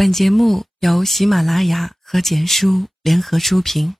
本节目由喜马拉雅和简书联合出品。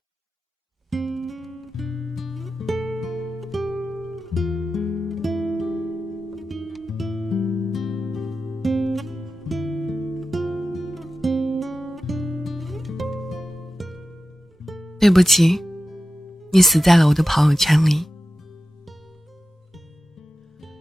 对不起，你死在了我的朋友圈里。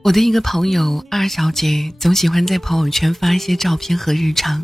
我的一个朋友二小姐总喜欢在朋友圈发一些照片和日常，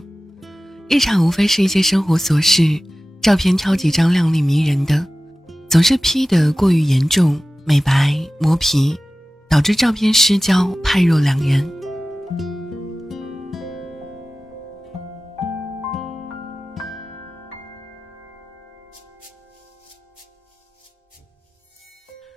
日常无非是一些生活琐事，照片挑几张靓丽迷人的，总是 P 的过于严重，美白磨皮，导致照片失焦，判若两人。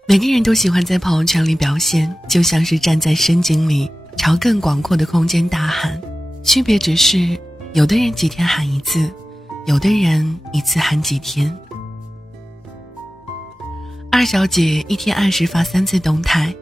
每个人都喜欢在朋友圈里表现，就像是站在深井里朝更广阔的空间大喊。区别只是，有的人几天喊一次，有的人一次喊几天。二小姐一天按时发三次动态，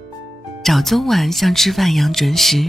早中晚像吃饭一样准时。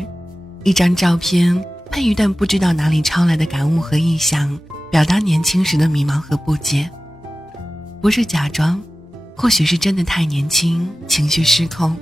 一张照片配一段不知道哪里抄来的感悟和意象，表达年轻时的迷茫和不解，不是假装。或许是真的太年轻，情绪失控。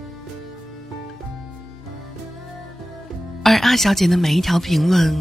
而二小姐的每一条评论，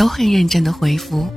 都会认真的回复，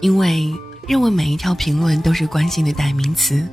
因为认为每一条评论都是关心的代名词。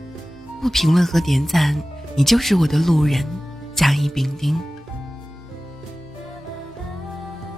不评论和点赞，你就是我的路人，甲乙丙丁。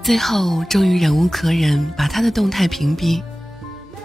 最后终于忍无可忍，把他的动态屏蔽。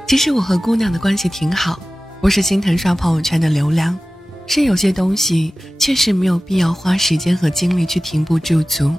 其实我和姑娘的关系挺好，不是心疼刷朋友圈的流量。是有些东西确实没有必要花时间和精力去停步驻足。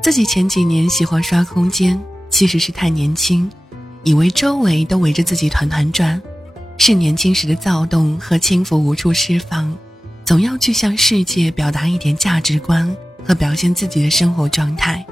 自己前几年喜欢刷空间，其实是太年轻，以为周围都围着自己团团转，是年轻时的躁动和轻浮无处释放，总要去向世界表达一点价值观和表现自己的生活状态。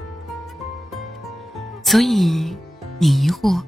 所以，你疑惑，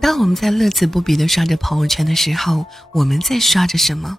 当我们在乐此不疲的刷着朋友圈的时候，我们在刷着什么？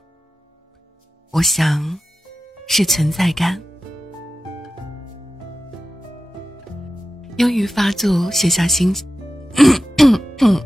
我想，是存在感。忧郁发作，写下心情。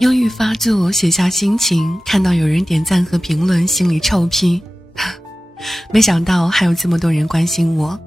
忧郁发作，写下心情。看到有人点赞和评论，心里臭屁。没想到还有这么多人关心我。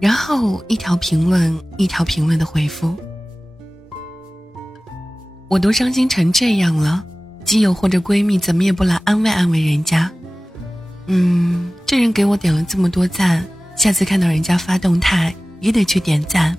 然后一条评论，一条评论的回复。我都伤心成这样了。基友或者闺蜜怎么也不来安慰安慰人家？嗯，这人给我点了这么多赞，下次看到人家发动态也得去点赞。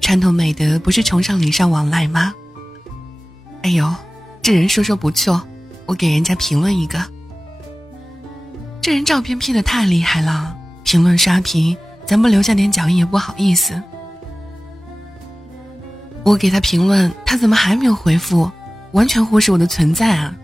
传统美德不是崇尚礼尚往来吗？哎呦，这人说说不错，我给人家评论一个。这人照片 P 的太厉害了，评论刷屏，咱不留下点脚印也不好意思。我给他评论，他怎么还没有回复？完全忽视我的存在啊！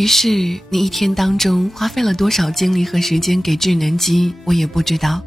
于是你一天当中花费了多少精力和时间给智能机，我也不知道，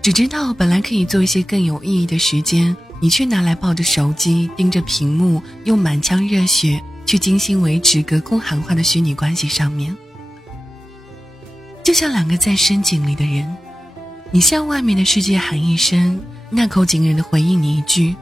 只知道本来可以做一些更有意义的时间，你却拿来抱着手机盯着屏幕，用满腔热血去精心维持隔空喊话的虚拟关系上面，就像两个在深井里的人，你向外面的世界喊一声，那口井人的回应你一句。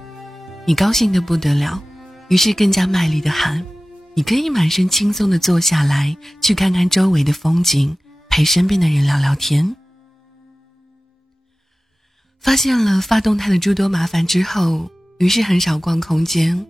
你高兴的不得了，于是更加卖力的喊：“你可以满身轻松的坐下来，去看看周围的风景，陪身边的人聊聊天。”发现了发动态的诸多麻烦之后，于是很少逛空间，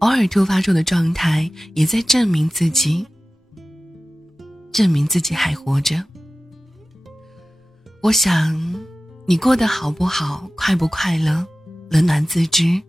偶尔突发出的状态也在证明自己，证明自己还活着。我想，你过得好不好，快不快乐，冷暖自知。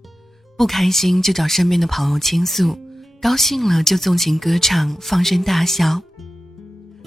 不开心就找身边的朋友倾诉，高兴了就纵情歌唱，放声大笑。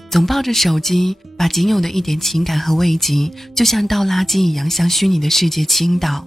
总抱着手机，把仅有的一点情感和慰藉，就像倒垃圾一样向虚拟的世界倾倒，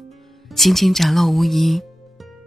心情展露无遗，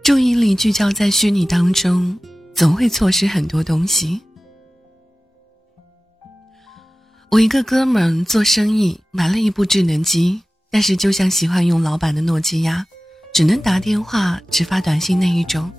注意力聚焦在虚拟当中，总会错失很多东西。我一个哥们做生意买了一部智能机，但是就像喜欢用老板的诺基亚。只能打电话，只发短信那一种，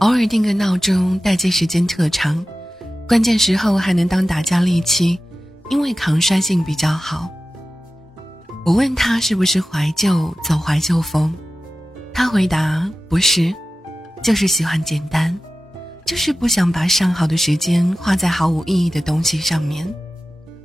偶尔定个闹钟，待机时间特长，关键时候还能当打架利器，因为抗摔性比较好。我问他是不是怀旧，走怀旧风，他回答不是，就是喜欢简单，就是不想把上好的时间花在毫无意义的东西上面。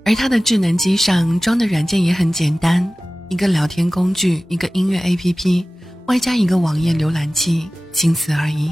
而他的智能机上装的软件也很简单，一个聊天工具，一个音乐 APP，外加一个网页浏览器，仅此而已。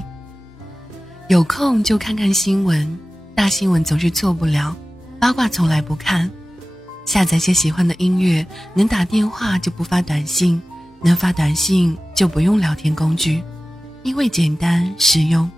有空就看看新闻，大新闻总是错不了，八卦从来不看。下载些喜欢的音乐，能打电话就不发短信，能发短信就不用聊天工具，因为简单实用。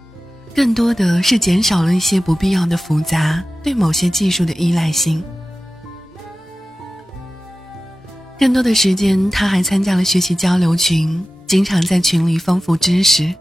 更多的是减少了一些不必要的复杂，对某些技术的依赖性。更多的时间，他还参加了学习交流群，经常在群里丰富知识。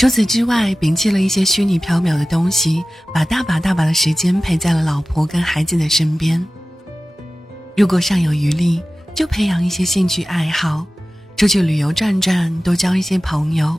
除此之外，摒弃了一些虚拟缥缈的东西，把大把大把的时间陪在了老婆跟孩子的身边。如果尚有余力，就培养一些兴趣爱好，出去旅游转转，多交一些朋友，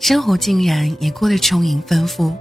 生活竟然也过得充盈丰富。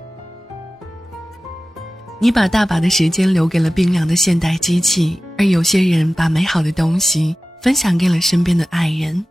你把大把的时间留给了冰凉的现代机器。而有些人把美好的东西分享给了身边的爱人，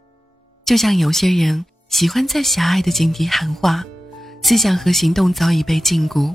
就像有些人喜欢在狭隘的井底喊话，思想和行动早已被禁锢；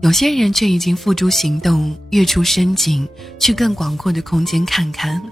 有些人却已经付诸行动，跃出深井，去更广阔的空间看看。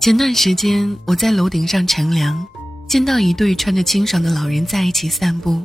前段时间我在楼顶上乘凉，见到一对穿着清爽的老人在一起散步，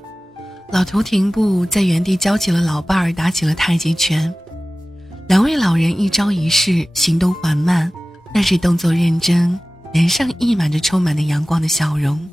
老头停步在原地教起了老伴儿打起了太极拳。两位老人一招一式，行动缓慢，但是动作认真，脸上溢满着充满了阳光的笑容。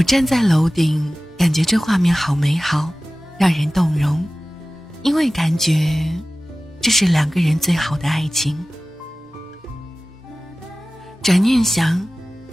我站在楼顶，感觉这画面好美好，让人动容，因为感觉这是两个人最好的爱情。转念想，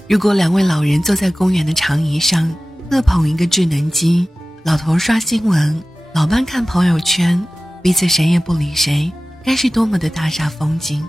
如果两位老人坐在公园的长椅上，各捧一个智能机，老头刷新闻，老伴看朋友圈。彼此谁也不理谁，该是多么的大煞风景。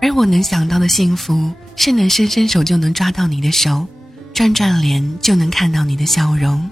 而我能想到的幸福，是能伸伸手就能抓到你的手，转转脸就能看到你的笑容。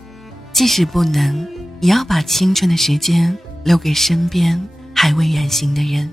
即使不能，也要把青春的时间留给身边还未远行的人，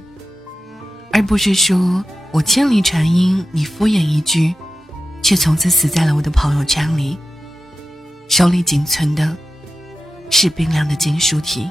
而不是说我千里传音，你敷衍一句，却从此死在了我的朋友圈里。手里仅存的。是冰凉的金属体。